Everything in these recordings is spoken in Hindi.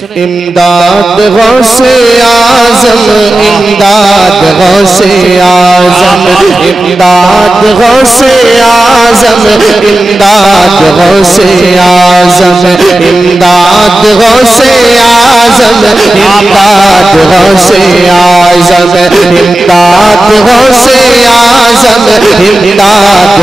इमदाद गौसे आज़म, इमदाद गौसे आज़म, इमदाद गौसे आज़म, इमदाद गौसे आज़म, इमदाद गौसे आज़म, इमदाद गौसे आज़म इमदाद गौसे आज़म इमदाद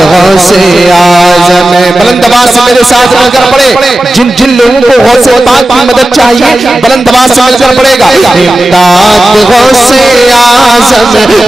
गौसे आज़म। बुलंद आवाज़ से मेरे साथ नज़र पड़े, जिन जिन लोगों को गौसे पाक की मदद चाहिए, बुलंद आवाज़ से नज़र पड़ेगा। इमदाद गौसे आज़म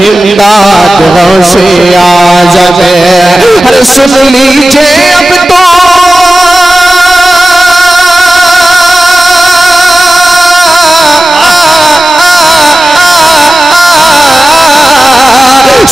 इमदाद गौसे आज़म। अरे सुन लीजिए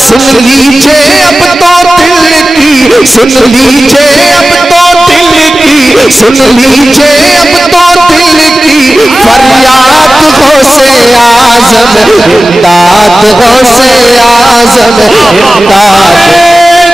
सुन लीजिए अब तो दिल की, सुन लीजिए अब तो दिल की, सुन लीजिए अब तो दिल की। फरियाद हो से आज़म, इमदाद हो से आज़म, इमदाद।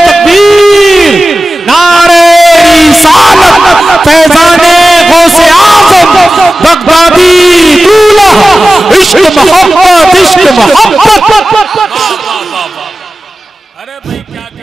तकबीर, नारे रिसालत, फैजाने गौसे आज़म, बगदादी दूल्हा, इश्क मोहब्बत इश्क मोहब्बत।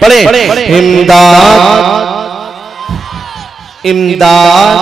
पढ़े। इमदाद। इमदाद।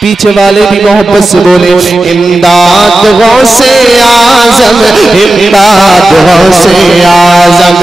पीछे वाले भी मोहब्बत से बोले इमदाद गौसे आज़म इमदाद गौसे आज़म।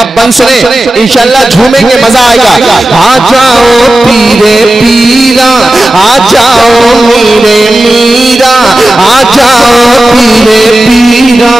अब बन सुने इंशाल्लाह झूमेंगे मज़ा आएगा। आ जाओ पीरे पीरा आ जाओ मीरे मीरा आ जाओ पीरे पीरा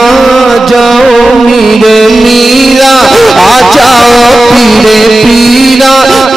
जाओ मीरे मीरा। आ जाओ पीरे पीरा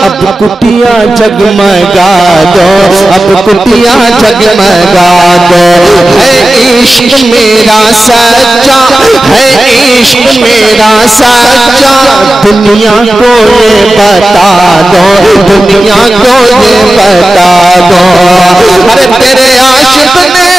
अब कुटिया जगमगा दो। अब कुटिया जगमगा दो। है इश्क मेरा सच्चा। है इश्क मेरा सच्चा। दुनिया को ये बता दो। दुनिया को ये बता दो। अरे तेरे आशिक ने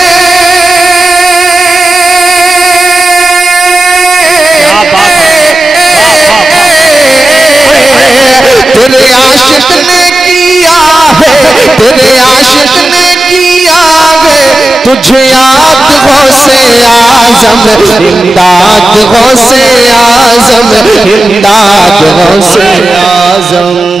रशद ने किया वे तुझे याद हो से आज़म, इमदाद हो से आज़म, इमदाद हो से आज़म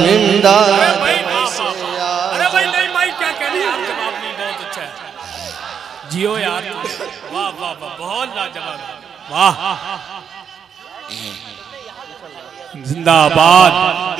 जिंदाबाद।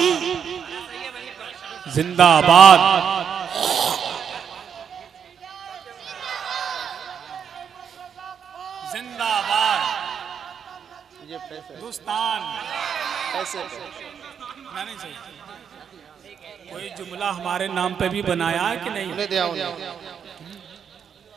जिंदाबाद। हिंदुस्तान। नहीं सही कोई जुमला हमारे नाम पे भी बनाया है कि नहीं?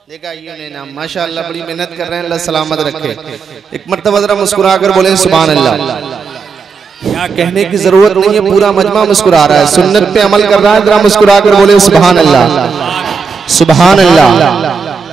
देखा ये नाम। माशाअल्लाह बड़ी मेहनत कर रहे हैं अल्लाह सलामत रखे। एक मर्तबा जरा मुस्कुरा कर बोले सुबह अल्लाह क्या कहने की ज़रूरत नहीं है पूरा मजमा मुस्कुरा रहा है। सुन्नत पे अमल कर रहा है जरा मुस्कुरा कर बोले सुबहान अल्लाह सुबहान अल्लाह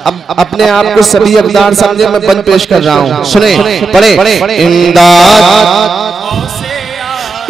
अब अपने आप को सभी अवतार समझे मैं बंद पेश कर रहा हूँ। सुने, पढ़े। इमदाद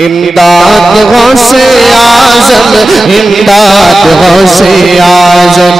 इमदाद गौसे आज़म, इमदाद गौसे आज़म।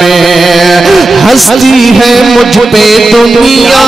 हंसती है मुझ पे दुनिया।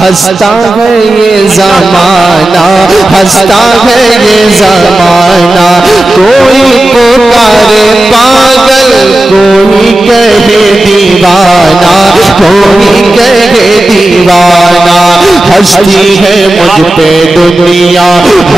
हंसता है ये जमाना। हंसता है ये जमाना। कोई पुकारे पागल, कोई कहे दीवाना। कोई कहे दीवाना। हंसती है मुझ पे दुनिया।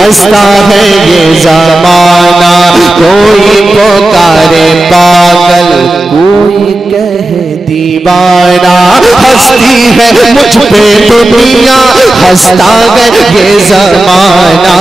हंसता है ये जमाना। कोई पुकारे पागल, कोई कहे दीवाना, हंसती है मुझ पे दुनिया, हंसता है ये जमाना,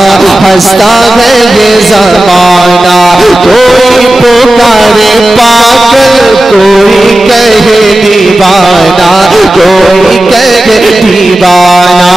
हंसता है ये जमाना। कोई पुकारे पागल, कोई कहे दीवाना, कोई कहे दीवाना।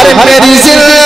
अरे मेरी ज़िंदगी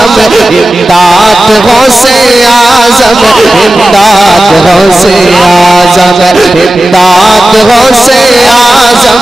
आज़म, इमदाद गौसे आज़म, इमदाद गौसे आज़म, इमदाद गौसे आज़म।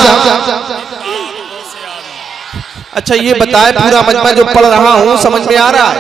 अच्छा ये बताए पूरा मजमा जो पढ़ रहा हूँ, समझ में आ रहा है?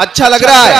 अच्छा लग रहा है?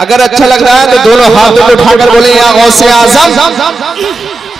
अगर अच्छा लग रहा है तो दोनों हाथों को उठाकर बोले, या गौसे आज़म।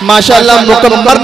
माशाल्लाह, मुकम्मल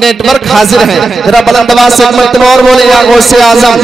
नेटवर्क हाजिर है। जरा बुलंद आवाज़ से और बोले, या गौसे आज़म।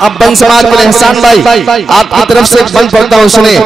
अब बन समाज के एहसान भाई आपकी तरफ़ से बन पढ़ता हूँ सुने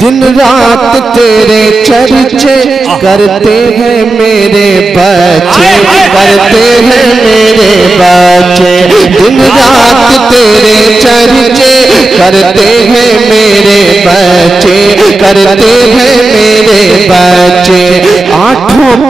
दिन रात तेरे चर्चे करते हैं मेरे बच्चे करते हैं मेरे बच्चे। दिन रात तेरे चर्चे करते हैं मेरे बच्चे करते हैं मेरे बच्चे।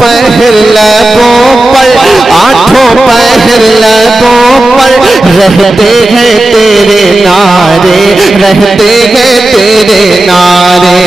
पहर लबों पर आठों पहर लबों पर रहते हैं तेरे नारे, रहते हैं तेरे नारे।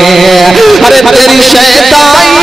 अरे तेरी शैताई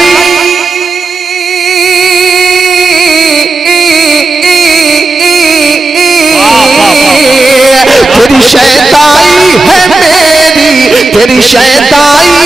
तेरी शैताई है मेरी, तेरी शैताई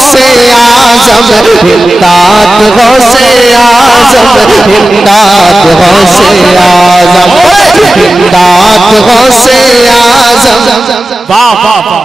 गौसे आज़म इमदाद गौसे आज़म इमदाद गौसे आज़म इमदाद गौसे आज़म। वाह वाह वाह।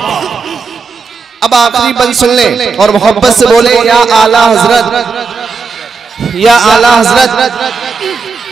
अब आखिरी बंद सुन लें और मोहब्बत से बोले या आला हज़रत। या आला हज़रत,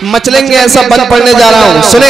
मचलेंगे ऐसा बंद पढ़ने जा रहा हूँ। सुने,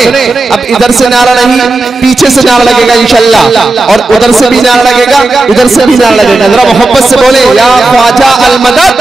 अब इधर से नारा नहीं, पीछे से नारा लगेगा इंशाल्लाह। और उधर से भी नारा लगेगा इधर से भी नारा लगेगा। जरा मोहब्बत से बोले, या ख्वाजा अल मदद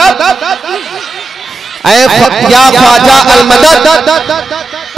या ख्वाजा अल मदद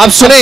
अब सुने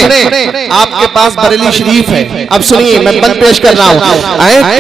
आपके पास बरेली शरीफ है। अब सुनिए मैं बंद पेश कर रहा हूँ।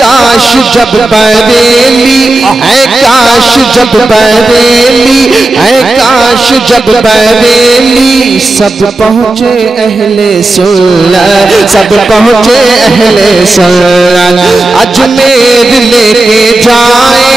काश जब बरेली ऐ काश जब बरेली ऐ काश जब बरेली सब पहुँचे अहले सुन्नत सब पहुँचे अहले सुन्नत अजमेर लेके जाए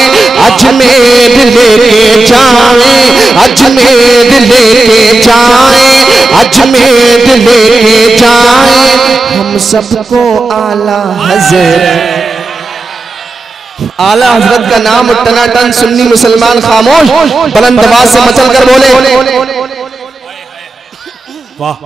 अजमेर लेके जाए अजमेर लेके जाए। अजमेर लेके जाए। हम सबको आला हज़रत आला हज़रत का नाम टनाटन सुन्नी मुसलमान खामोश बुलंद आवाज़ से मचल कर बोले। वाह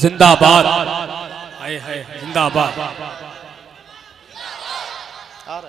जिंदाबाद। हाय हाय जिंदाबाद। यार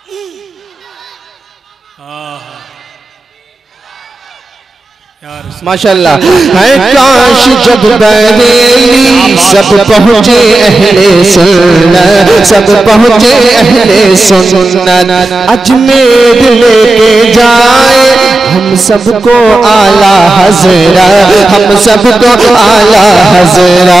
माशाल्लाह। है? काश जब बरेली सब पहुँचे अहले सुन्नत। सब पहुँचे अहले सुन्नत। अजमेर लेके जाए हम सबको आला हजरा। हम सबको आला हजरा।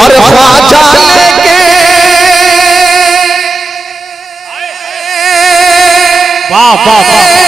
और ख्वाजा लेके वाह वाह वाह।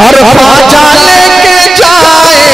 जाए हर ख्वाजा लेके जाए।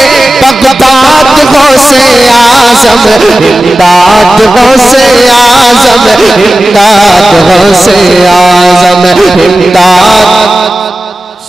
बगदाद गौसे आज़म। इमदाद गौसे आज़म। इमदाद गौसे आज़म। इमदाद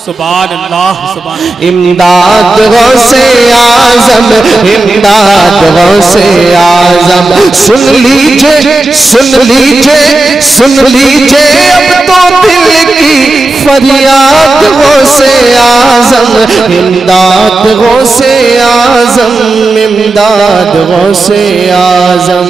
सुभान अल्लाह सुभान इमदाद गौसे आज़म। इमदाद गौसे आज़म। सुन लीजिए सुन लीजिए सुन लीजिए अब तो दिल की फरियाद गौसे आज़म इमदाद गौसे आज़म इमदाद गौसे आज़म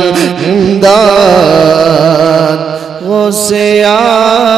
इमदाद गौसे आज़म।